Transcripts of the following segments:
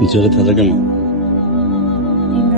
你觉得他在干嘛？应该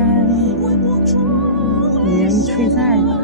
女人催债吧。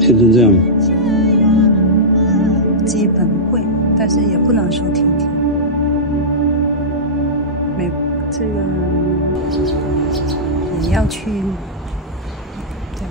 天天这样吗？基本会，但是也不能说天天。没这个也要去，对，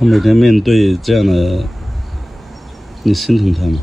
他每天面对这样的，你心疼他吗？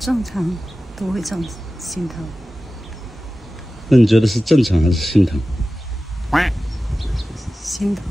正常都会这样心疼。那你觉得是正常还是心疼？心疼。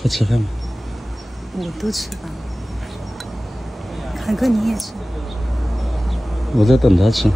快吃饭吧。我都吃吧。凯哥你也吃。我在等他吃。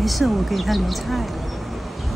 没事，我给他留菜。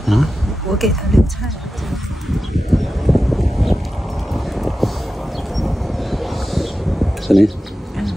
啊？我给他留菜。小林。嗯。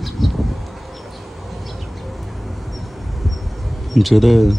你觉得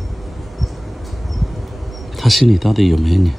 他心里到底有没有你？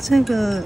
这个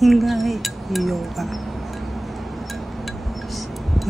应该有吧，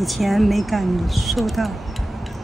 以前没感受到，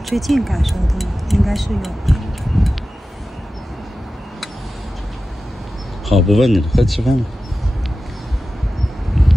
最近感受到，应该是有。好，不问你了，快吃饭吧。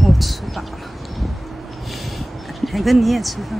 我吃饱了，海哥你也吃饭。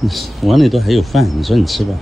你碗里都还有饭，你说你吃吧。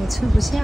我吃不下。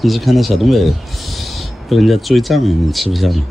你是看到小东北被人家追账，你吃不下吗？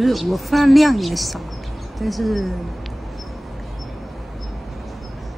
不是，我饭量也少，但是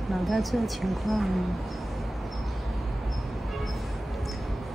老大这情况，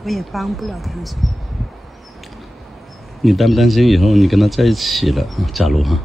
我也帮不了他什么。你担不担心以后你跟他在一起了？假如哈，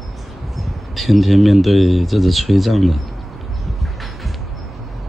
天天面对这只催账的，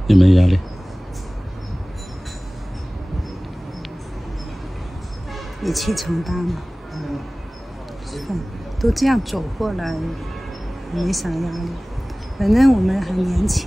有没有压力？一起承担嘛，嗯，都这样走过来，没啥压力。反正我们还年轻，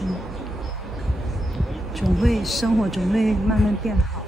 总会生活总会慢慢变好，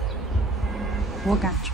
我感觉。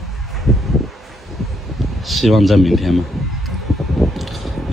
希望在明天吗？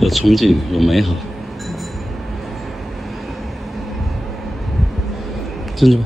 有憧憬，有美好。进去吧，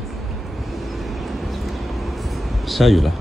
下雨了。